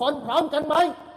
คนพร้อมกันไหม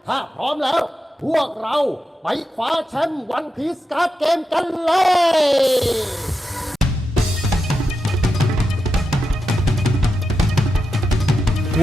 ถ้าพร้อมแล้ว พวกเราไปคว้าแชมป์วันพีสการ์ดเกมกันเลย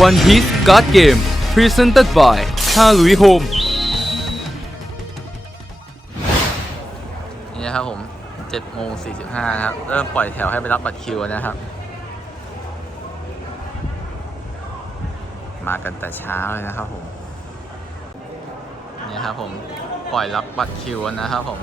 One Piece Card Game Presented by ฮาลุยโฮมนี่นะครับผม7โมง45นะครับ เริ่มปล่อยแถวให้ไปรับบัตรคิวนะครับ มากันแต่เช้าเลยนะครับผมนี่ครับผมปล่อยรับบัตรคิวนะครับผม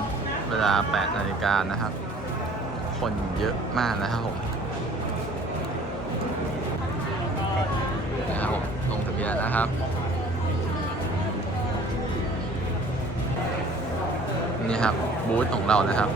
เวลา8นาฬิกานะครับ คนเยอะมากนะครับผมนะครับผมลงทะเบียนนะครับนี่ครับบูธของเรานะครับ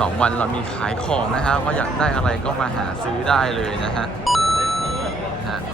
สองวันเรามีขายของนะครับว่าอยากได้อะไรก็มาหาซื้อได้เลยนะฮะ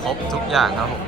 รบทุกอย่างครับผม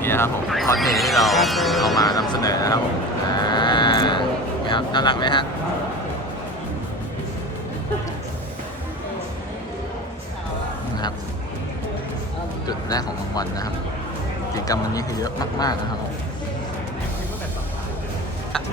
นี่นะครับผมคอนเทนต์ที่เราเอามานำเสนอนะครับผมอ่านี่ครับน่ารักไหมฮะนะครับ จุดแรกของรางวัลนะครับกิจกรรมวันนี้คือเยอะมากๆนะครับผม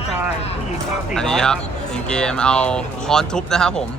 ใช่ผู้หญิงก็สี่อันร้อนี้ยครับในเกมเอาคอนทุบนะครับผม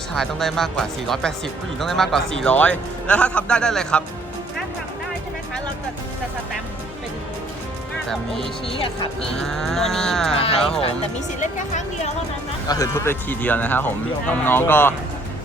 ผู้ชายต้องได้มากกว่า 480 ผู้หญิงต้องได้มากกว่า 400 แล้วถ้าทำได้ได้เลยครับ ถ้าทำได้ใช่ไหมคะ เราจะจะสแตมป์เป็นหน้าแตขอมงป์นี้โออิชิอะค่ะพี่อ่าตัวนี้ใช่ครัค่ะบผม แต่มีสิทธิ์เล่นแค่ครั้งเดียวเท่านั้นนะก็คือทุบได้ทีเดียวนะครับผมน้องๆก็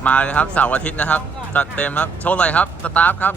มาเลยครับเสาร์อาทิตย์นะครับจัดเต็มครับโชว์หน่อยครับสตาฟครับ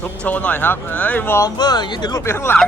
ทุบโชว์หน่อยครับเอ้ยวอร์มเวอร์อย่างนี้เดี๋ยวหลุดไปข้างหลัง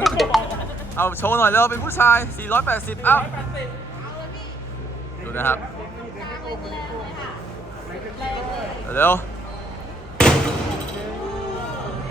เอาโชว์หน่อยเร็วเป็นผู้ชาย 480 เอ้าดูนะครับเร็ว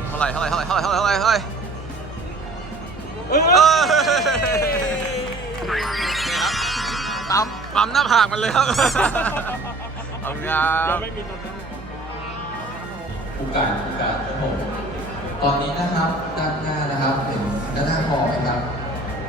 เท่าไหร่เท่าไหร่เท่าไหร่เท่าไหร่เท่าไหร่เท่าไหร่เท่าไหร่เอ้ยนี่ครับปั๊มปั๊มหน้าผากมันเลยครับเอางายังมไม่มีตัวนั้นโอกาสโอกาสครับผมตอนนี้นะครับด้านหน้านะครับเห็นด้านหน้าหอไหมครับ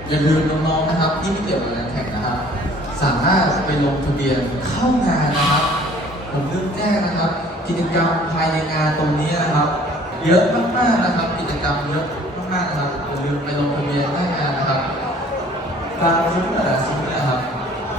อย่าลืมน้องๆนะครับที่ไม่เกี่ยวกับงานแข่งนะครับ สามารถไปลงทะเบียนเข้างานนะครับ ผมลืมแจ้งนะครับ กิจกรรมภายในงานตรงนี้นะครับ เยอะมากๆนะครับ กิจกรรมเยอะมากๆนะครับอย่าลืมไปลงทะเบียนหน้างานนะครับตามซุ้มแต่ละซุ้มนะครับ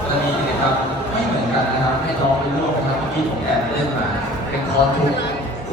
จะมีกิจกรรมไม่เหมือนกันนะครับ ให้น้องไปร่วมนะครับเมื่อกี้ผมแอบเล่นมา เป็นคอร์สทุก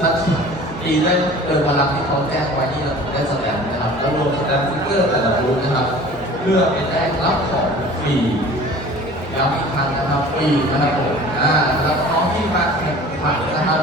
ถ้าปีเล่นเกินวันรับที่เขาแจ้งไว้นี่เราได้สแตมป์นะครับ แล้วรวมสแตมป์สติ๊กเกอร์แต่ละบูธนะครับเพื่อเป็นแรกรับของฟรีย้ำอีกครั้งนะครับฟรีนะครับผมอ่าสำหรับน้องที่มาแข่งขันนะครับ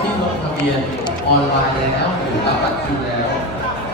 ที่ียนออนไลน์แล้วหรือรับบัตรคิวแล้ว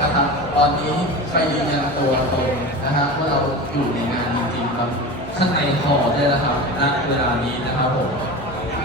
นะครับตอนนี้ไปยืนยันตัวตรงนะครับว่าเราอยู่ในงานจริงๆครับข้างในหอได้แล้วครับณเวลานี้นะครับผม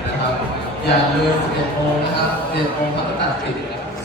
นะครับอย่าเลย11โมงนะครับ11โมงเขาประกาศปิด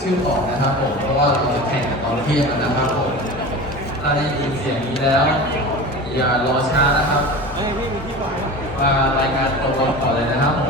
ชื่อหอนะครับผมเพราะว่าเราจะแข่งตอนเที่ยงนะครับผมถ้าได้ยินเสียงนี้แล้ว อย่ารอช้านะครับมารายงานตัวก่อนเลยนะครับผม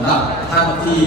ำหรับท่านที่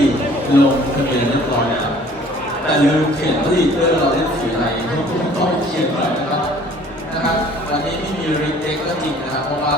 ลงทะเบียนเรียบร้อยแล้วแต่ลืมเขียนว่าลีดเดอร์เราเล่นสีอะไรต้องต้องเขียนหน่อยนะครับนะครับวันนี้ไม่มีรีเทคก็จริงนะครับเพราะว่า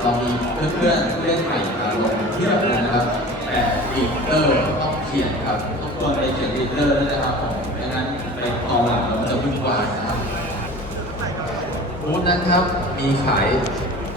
เรามีเพื่อนๆเล่นใหม่มาลงเทียบเลยนะครับ แต่ลีดเดอร์ต้องเขียนครับต้องควรไปเขียนลีดเดอร์ด้วยนะครับผมไม่งั้นไปตอนหลังเราจะวุ่นวายนะครับบูธนั้นครับมีขาย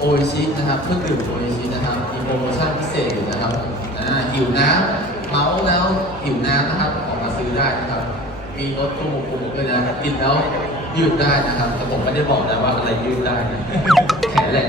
โอชินะครับเครื่องดื่มโอชินะครับมีโปรโมชั่นพิเศษอยู่นะครับอ่าหิวน้ำเมาส์แล้วหิวน้ำนะครับออกมาซื้อได้นะครับ มีรถตู้ปูด้วยนะครับกินแล้วยืดได้นะครับ แต่ผมไม่ได้บอกนะว่าอะไรยืดได้นะแขนแหละ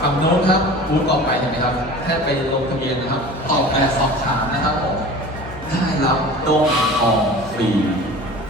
ฝั่งโน้นครับบูธต่อไปเห็นไหมครับแค่ไปลงทะเบียนนะครับตอบแบบสอบถามนะครับผมได้รับโดมทองฟรี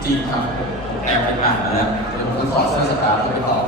จริงครับผมผมแอบไปอ่านมาแล้วเดี๋ยวผมจะขอดเสื้อสตาร์ทไปตอบ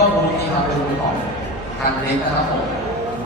นะครับแล้วก็บูธนี้ครับเป็นบูธของทางเล็กนะครับผม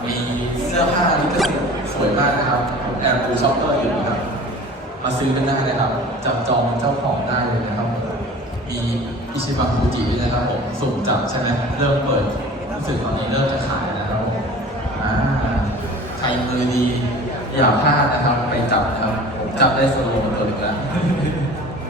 มีเสื้อผ้าลิขสิทธิ์สวยมากนะครับผมแอบดูช็อปเปอร์อยู่นะครับ มาซื้อกันได้นะครับจับจองเจ้าของได้เลยนะครับผมมีอิชิบังฟูจินะครับผมสุ่มจับใช่ไหมเริ่มเปิดรู้สึกตอนนี้เริ่มจะขายนะครับผมอ่าใครมือดีอย่าพลาดนะครับไปจับนะครับผมจับได้สโลว์มาตัวหนึงแล้ว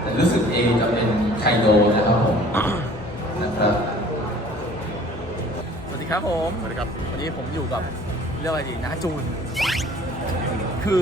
แต่รู้สึกเองจะเป็นไคโดนะครับผม ครับผมสวัสดีครับวันนี้ผมอยู่กับเรียกว่าอะไรดีนะจูน คือ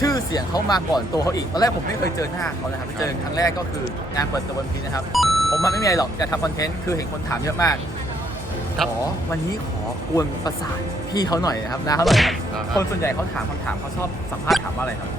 ชื่อเสียงเขามาก่อนตัวเขาอีกตอนแรกผมไม่เคยเจอหน้าเขานะครับไปเจอครั้งแรกก็คืองานเปิดตัววันพีนะครับ ผมมันไม่มีอะไรหรอกจะทำคอนเทนต์คือเห็นคนถามเยอะมากครับขอวันนี้ขอกวนประสาทพี่เขาหน่อยนะครับน้าเขาหน่อยครับอ่าฮะคนส่วนใหญ่เขาถามคำถามเขาชอบสัมภาษณ์ถามว่าอะไรครับ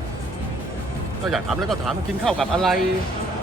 ก็อยากถามแล้วก็ถามกินข้าวกับอะไร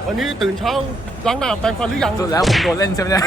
วันนี้ตื่นเช้าล้างหน้าแปรงฟันหรือยังสุดแล้วผมโดนเล่นใช่ไหมเนี่ย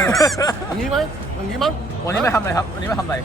อย่างนี้ไหมอย่างนี้มั้งวันนี้ไม่ทำอะไรครับ วันนี้ไม่ทำอะไร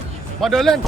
มาเดินเล่น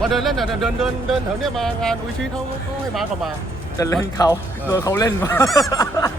มาเดินเล่นน่ะเดินเดินเดินเดินแถวเนี้ยมางานอุยชีเขาเขาให้มาก็มา จะเล่นเขาโดนเขาเล่นมา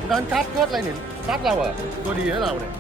งานการ์ดเกิดอะไรเนี่ยการ์ดเราอะตัวดีให้เราเนี่ย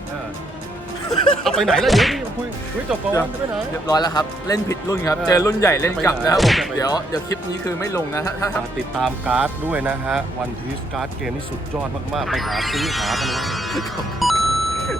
เออเอาไปไหนแล้วเดี๋ยวนี่คุยคุยจบก่อนจะไปไหน เรียบร้อยแล้วครับ เล่นผิดรุ่นครับ เออเจอรุ่นใหญ่เล่นกลับนะครับผมไปไหนเดี๋ยวเดี๋ยวคลิปนี้คือไม่ลงนะถ้าถ้าถ้า ติดตามการ์ดด้วยนะฮะ วันพีซการ์ดเกมนี่สุดยอดมาก ๆ ไปหาซื้อหากันเลย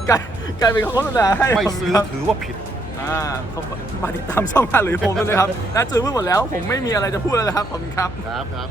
กลายกลายเป็นโฆษณาให้ไม่ผมซื้อครับถือว่าผิด อ่าเขามาติดตามช่องงานหรือผมด้วยเลยครับน่าจือพูดหมดแล้ว ผมไม่มีอะไรจะพูดแล้วนะครับขอบคุณครับ ครับครับ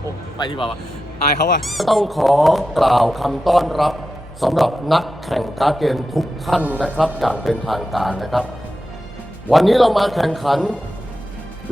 โอ้ไปดีกว่าวะอายเขาอะ ต้องขอกล่าวคำต้อนรับ สำหรับนักแข่งการ์ดเกมทุกท่านนะครับ อย่างเป็นทางการนะครับ วันนี้เรามาแข่งขัน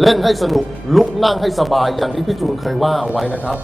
เล่นให้สนุกลุกนั่งให้สบายอย่างที่พี่จูนเคยว่าไว้นะครับ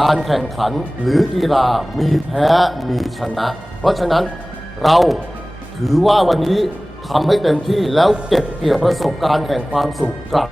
การแข่งขันหรือกีฬามีแพ้มีชนะ เพราะฉะนั้นเราถือว่าวันนี้ทำให้เต็มที่แล้วเก็บเกี่ยวประสบการณ์แห่งความสุขกลับ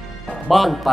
บ้านไป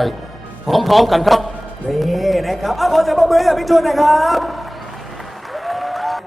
พร้อมๆกันครับ นี่นะครับ เอาขอเสียงปรบมือให้กับพี่จูนนะครับ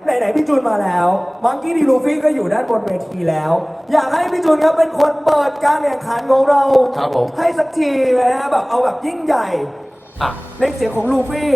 ไหนๆพี่จูนมาแล้วมังกี้ดีลูฟี่ก็อยู่ด้านบนเวทีแล้ว อยากให้พี่จูนครับเป็นคนเปิดการแข่งขันของเรา ครับผม ให้สักทีเลยนะแบบเอาแบบยิ่งใหญ่อะในเสียงของลูฟี่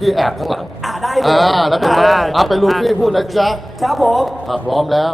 พี่แอบข้างหลัง อ่าได้เลยอ่าแล้วเป็นได้เอาเป็นลูกพี่พูดนะจ๊ะครับผมถ้าพร้อมแล้ว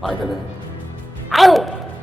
ไปกันเลย เอา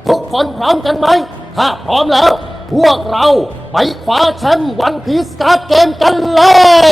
ทุกคนพร้อมกันไหม ถ้าพร้อมแล้ว พวกเราไปคว้าแชมป์วันพีสการ์ดเกมกันเลย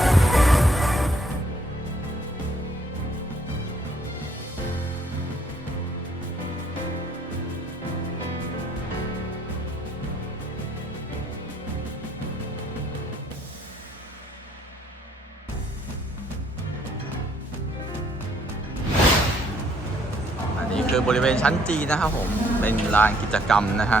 นี่คือบริเวณชั้นจีนะครับผมเป็นลานกิจกรรมนะฮะ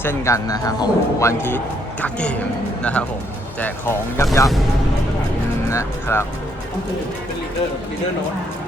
เช่นกันนะฮะของวันที่การ์ดเกมนะครับผมแจกของยับยับๆอืมนะครับง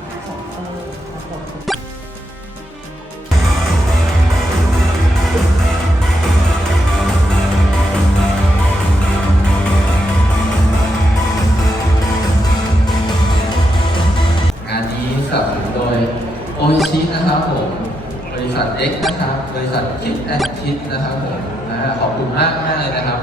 ดนะครับบริษัทคิดแอนคิดนะครับผมนะขอบคุณมากมากเลยนะครับ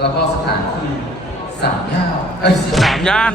แล้วก็สถานที่สามย่านสามย่าน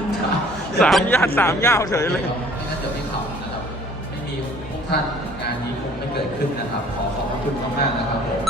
สามย่านสามย่านเฉยเลยไม่น่าจะไม่ขำนะครับ ไม่มีพวกท่านงานนี้คงไม่เกิดขึ้นนะครับ ขอขอบคุณมากๆนะครับผม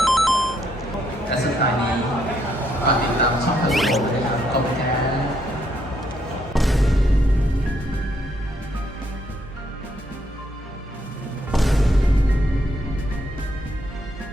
และสไตล์นี้ฝากติดตามช่องทางของผมนะครับก็ไม่แก่